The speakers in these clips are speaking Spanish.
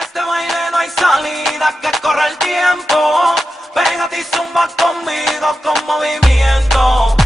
Este baile no hay salida, que corre el tiempo. Pégate y zumba conmigo con movimiento.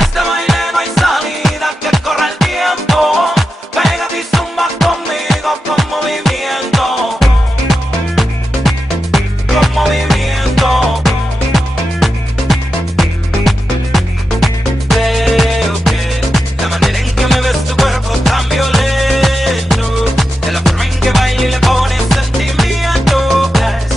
Este baile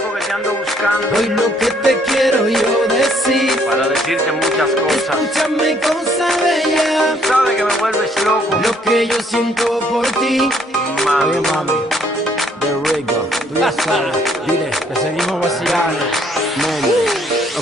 algo que te ando buscando. Hoy lo que te quiero yo decir. Para decirte muchas cosas. Escúchame cosa bella. Tú sabes que me vuelves loco. Lo que yo siento por ti. Mami, Oye, mami. The Rigo. Dile, te seguimos vaciando. Mami.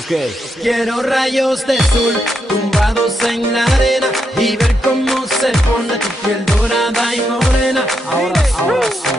Okay. Quiero rayos de sol tumbados en la arena y ver cómo se pone tu piel dorada y morena. Ahora, ahora, ahora.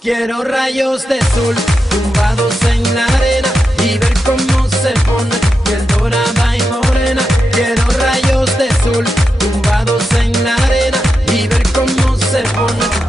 Quiero rayos de sol tumbados en la arena y ver cómo se pone piel dorada y morena. Quiero rayos de sol tumbados en la arena y ver cómo se pone.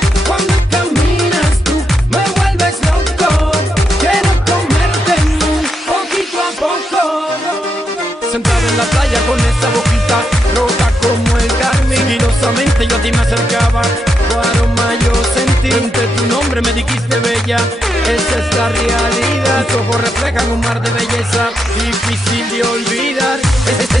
me dijiste bella, esa es la realidad. Tus ojos reflejan un mar de belleza, difícil de olvidar. Es,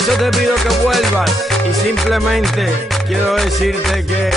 eso te pido que vuelvas y simplemente quiero decirte que...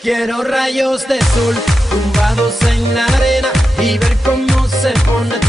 Quiero rayos de sol tumbados en la arena y ver cómo se pone